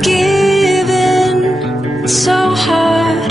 Giving so hard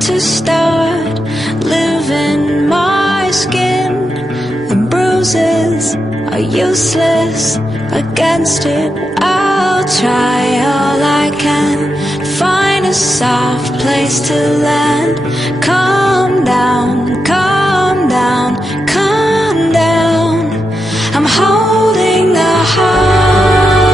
to start living. My skin and bruises are useless against it. I'll try all I can, find a soft place to land.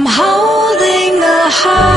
I'm holding the heart.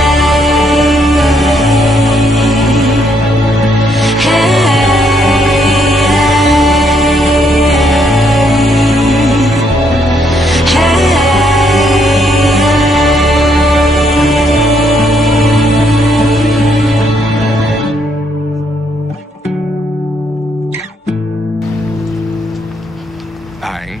I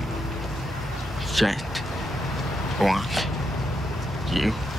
just want you.